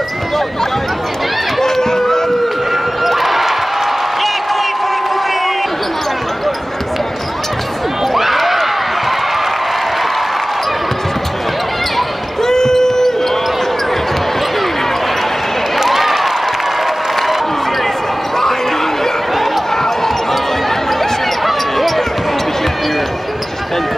Go, go, go,